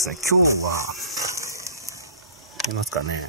ですね、今日は、見ますかね。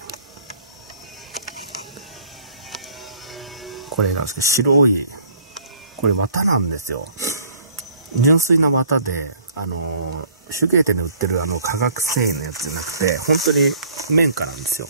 これなんですけど、白い、これ綿なんですよ。純粋な綿で、あの、手芸店で売ってるあの化学繊維のやつじゃなくて、本当に綿花なんですよ。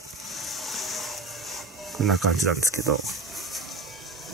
こんな感じなんですけど、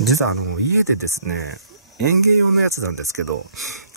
実はあの、家でですね、園芸用のやつなんですけど、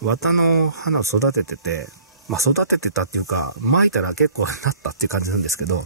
綿の花を育ててて、まあ、育ててたっていうか、巻いたら結構なったっていう感じなんですけど、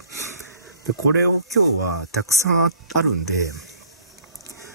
で、これを今日はたくさんあるんで、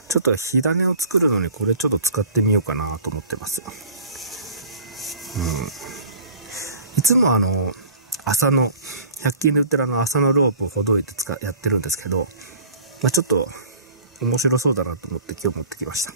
ちょっと火種を作るのにこれちょっと使ってみようかなと思ってます。うん。いつもあの、麻の、100均で売ってるあの麻のロープをほどいて使やってるんですけど、まあ、ちょっと面白そうだなと思って今日持ってきました。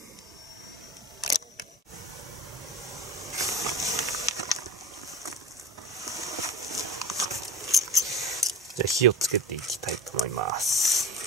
じゃ火をつけていきたいと思います。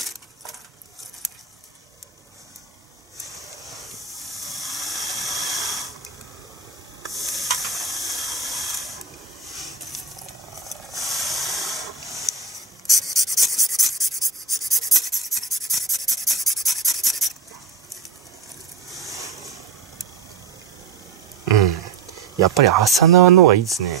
ぱり朝縄の方がいいですね。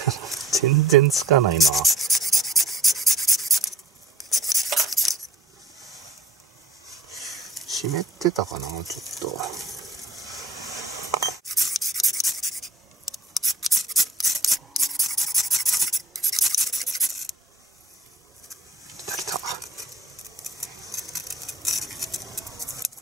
全然つかないな。湿ってたかなちょっと。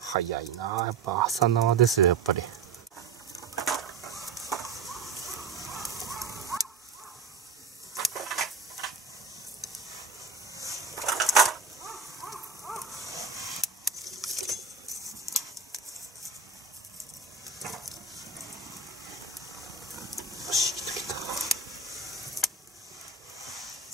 早いなやっぱ朝縄ですよやっぱり。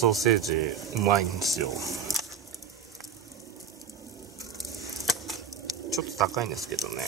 ソーセージうまいんですよ。ちょっと高いんですけどね。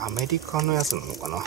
アメリカのやつなのかな？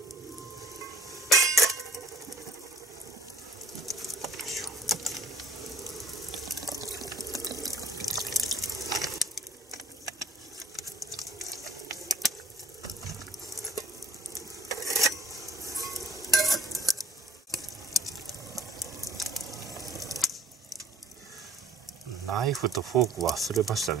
ナイフとフォーク忘れましたね。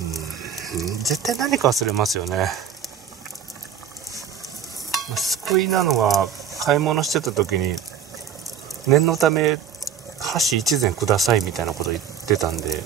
うん。絶対何か忘れますよね。救いなのは買い物してた時に念のため箸一膳くださいみたいなこと言ってたんで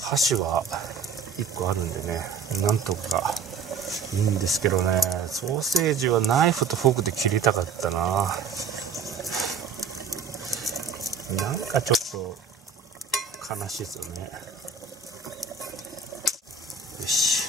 箸は1個あるんでねなんとかいいんですけどねソーセージはナイフとフォークで切りたかったな。なんかちょっと悲しいですよね。よし。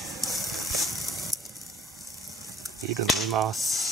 ビール飲みます。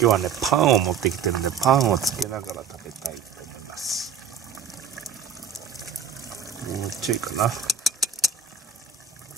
今日はねパンを持ってきてるんでパンをつけながら食べたいと思います。もうちょいかな。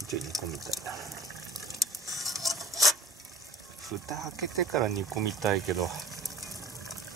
ちょい煮込みたいな。蓋開けてから煮込みたいけど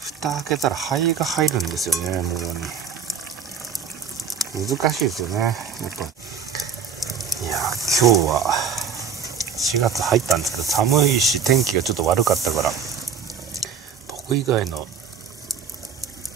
蓋開けたら灰が入るんですよねもうに難しいですよねやっぱ。いや今日は4月入ったんですけど寒いし天気がちょっと悪かったから。僕以外の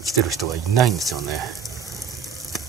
来てる人がいないんですよね。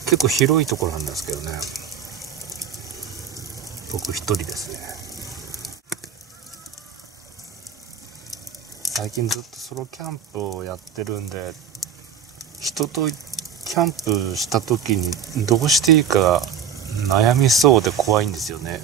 結構広いところなんですけどね。僕一人ですね。最近ずっとソロキャンプをやってるんで人とキャンプした時にどうしていいか悩みそうで怖いんですよね。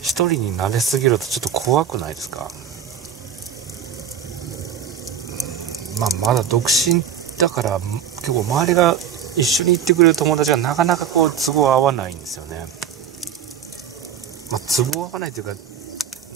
一人に慣れすぎるとちょっと怖くないですか？まあ、まだ独身だから結構周りが一緒に行ってくれる友達がなかなかこう都合合わないんですよね。まあ、都合合わないというか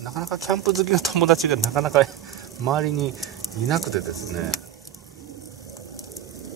なかなかキャンプ好きの友達がなかなか 周りにいなくてですね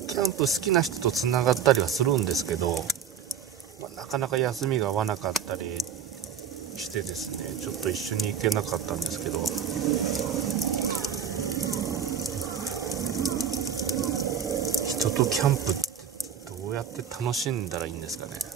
キャンプ好きな人とつながったりはするんですけど、まあ、なかなか休みが合わなかったりしてですねちょっと一緒に行けなかったんですけど人とキャンプってどうやって楽しんだらいいんですかね？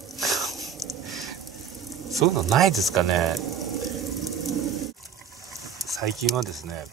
そういうのないですかね？最近はですね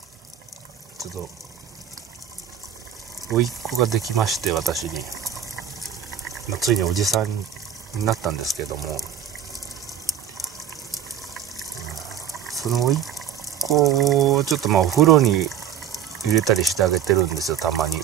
ちょっと甥っ子ができまして私に、まあ、ついにおじさんになったんですけども。その甥っ子をちょっとまあお風呂に入れたりしてあげてるんですよたまに。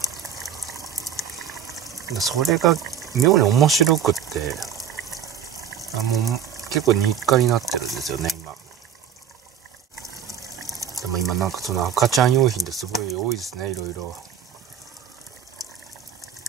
それが妙に面白くってあもう結構日課になってるんですよね今。でも今なんかその赤ちゃん用品ってすごい多いですねいろいろ。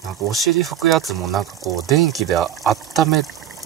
なんかお尻拭くやつもなんかこう電気で温め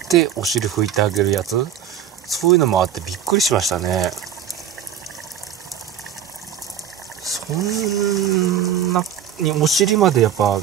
てお尻拭いてあげるやつ？そういうのもあってびっくりしましたね。そんなにお尻までやっぱ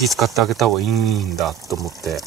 気使ってあげた方がいいんだと思って。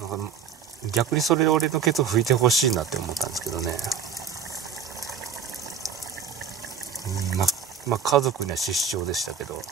なんか逆にそれで俺のケツを拭いてほしいなって思ったんですけどね。ままあ家族には失笑でしたけど。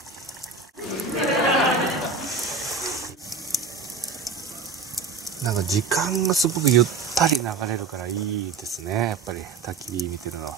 なんか時間がすごくゆったり流れるからいいですね。やっぱり焚き火見てるのは。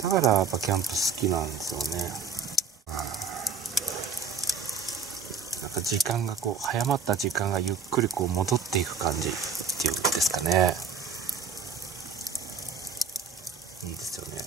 だからやっぱキャンプ好きなんですよね。か時間がこう早まった時間がゆっくりこう戻っていく感じっていうんですかね。いいですよね。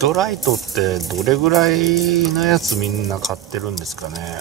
ドライトってどれぐらいのやつみんな買ってるんですかね？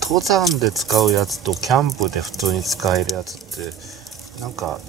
登山で使うやつとキャンプで普通に使えるやつってなんか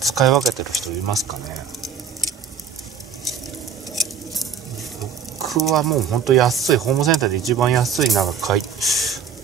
使い分けてる人いますかね？僕はもうほんと安いホームセンターで一番安いなんか買い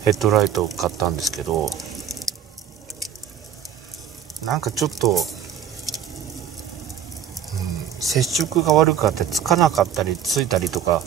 ヘッドライトを買ったんですけどなんかちょっと接触が悪かってつかなかったりついたりとか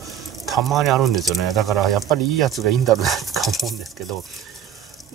たまにあるんですよね。だからやっぱりいいやつがいいんだろうなとか思うんですけど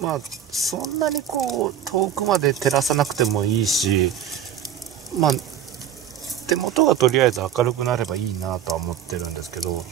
まあそんなにこう遠くまで照らさなくてもいいしまあ手元がとりあえず明るくなればいいなとは思ってるんですけど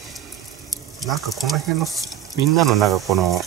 なんかこの辺のみんなのなんかこの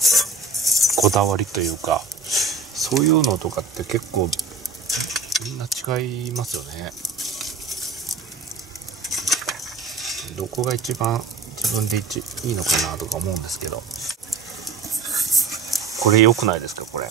こだわりというかそういうのとかって結構みんな違いますよね。どこが一番自分で一いいのかなとか思うんですけど。これ良くないですかこれ。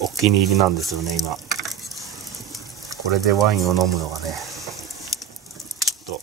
お気に入りなんですよね今。これでワインを飲むのがねちょっ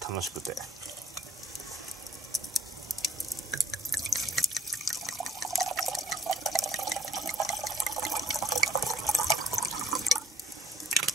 と楽しくて。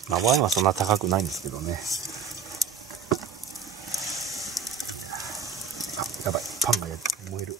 まあワインはそんな高くないんですけどねあやばいパンが燃える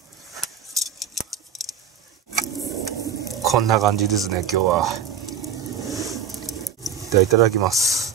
こんな感じですね今日は。ではいただきます。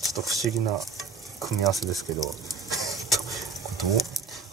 ちょっと不思議な組み合わせですけど。ど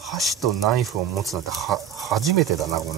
箸とナイフを持つなんては初めてだなこれ。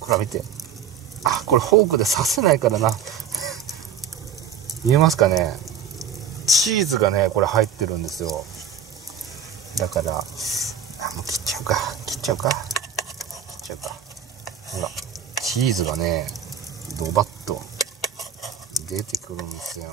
これ見て。あこれフォークで刺せないからな。見えますかね？チーズがねこれ入ってるんですよ。だからあもう切っちゃうか切っちゃうか切っちゃうかほらチーズがね、ドバッと出てくるんですよ。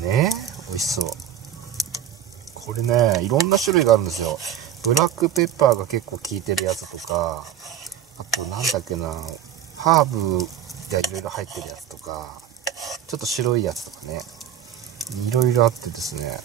ね美味しそう。これね、いろんな種類があるんですよ。ブラックペッパーが結構効いてるやつとか、あとなんだっけな、ハーブがいろいろ入ってるやつとか、ちょっと白いやつとかね、いろいろあってですね、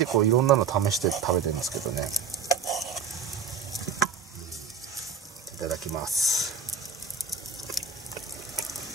結構いろんなの試して食べてるんですけどね。い。ただきます。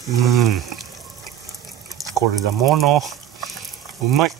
うん。これだもの。うまい。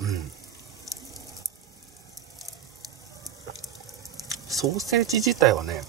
うん。ソーセージ自体はね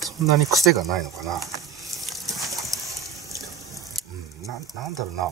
そんなに癖がないのかな。うんななんだろうな。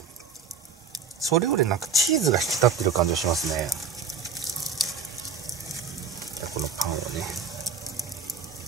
それよりなんかチーズが引き立ってる感じがしますね。このパンをね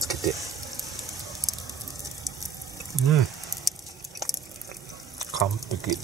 つけて。うん。完璧。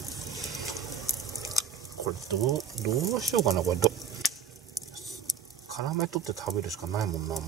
これどうどうしようかなこれど。絡め取って食べるしかないもんなもう。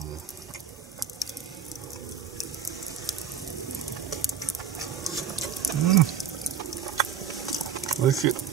うん。美味しい。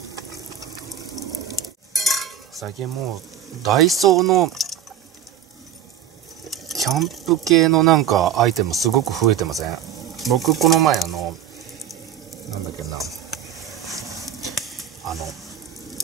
最近もうダイソーのキャンプ系のなんかアイテムすごく増えてません？僕この前あの、なんだっけな、あの、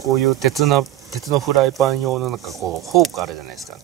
こういう鉄の、鉄のフライパン用のなんかこう、フォークあるじゃないですか。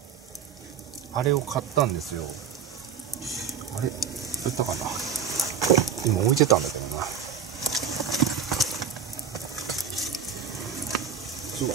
あれを買ったんですよ。あれ売ったかな？今置いてたんだけどな。そう。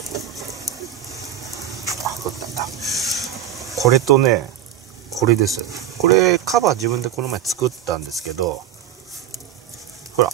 あ、売ったんだ。これとね、これです。これ、カバー自分でこの前作ったんですけど、ほら、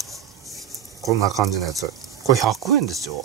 こんな感じのやつ。これ100円ですよ。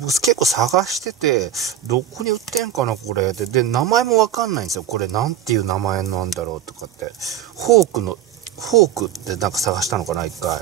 僕結構探してて、どこに売ってんかな、これ。で、で、名前もわかんないんですよ。これ、なんていう名前なんだろうとかって。フォークの、フォークってなんか探したのかな、一回。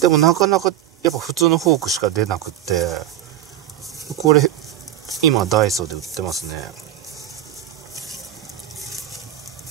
でもなかなか、やっぱ普通のフォークしか出なくって、これ、今ダイソーで売ってますね。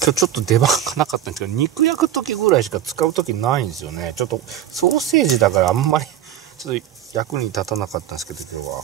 今日ちょっと出番がなかったんですけど、肉焼く時ぐらいしか使う時ないんですよね。ちょっと、ソーセージだからあんまり、ちょっと役に立たなかったんですけど、今日は。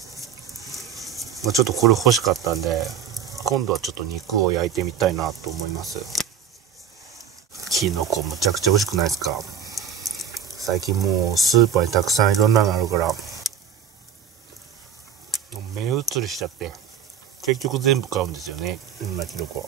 まあ、ちょっとこれ欲しかったんで、今度はちょっと肉を焼いてみたいなと思います。キノコむちゃくちゃ美味しくないですか？最近もうスーパーにたくさんいろんなのあるから、目移りしちゃって、結局全部買うんですよね、うんなキノコ。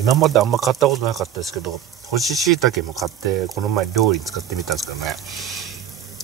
今まであんま買ったことなかったですけど干し椎茸も買ってこの前料理に使ってみたんですけどね。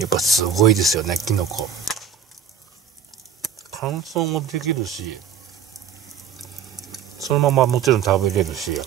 やっぱすごいですよねきのこ乾燥もできるしそのままもちろん食べれるし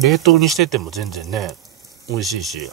冷凍にしてても全然ね美味しいし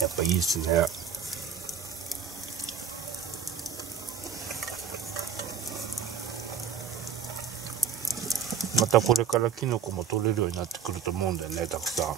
やっぱいいですね。またこれからキノコも取れるようになってくると思うんだよねたくさん。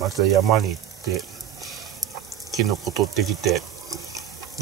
また山に行ってキノコ取ってきて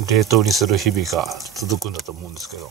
冷凍にする日々が続くんだと思うんですけど。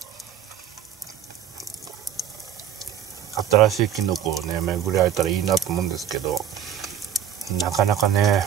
新しいキノコをね巡り会えたらいいなと思うんですけどなかなかね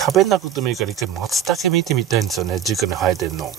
食べなくてもいいから一回松茸見てみたいんですよね。軸に生えてるの。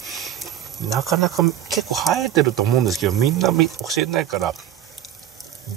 なかなか結構生えてると思うんですけどみんな教えないから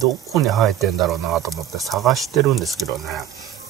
どこに生えてんだろうなと思って探してるんですけどね。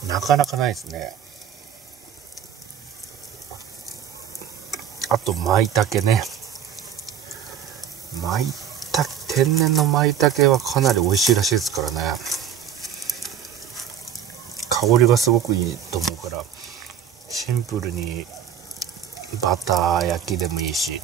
なかなかないですね。あと舞茸ね。舞茸天然の舞茸はかなり美味しいらしいですからね。香りがすごくいいと思うから。シンプルにバター焼きでもいいし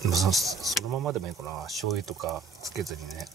そのままでもいいかな。醤油とかつけずにね。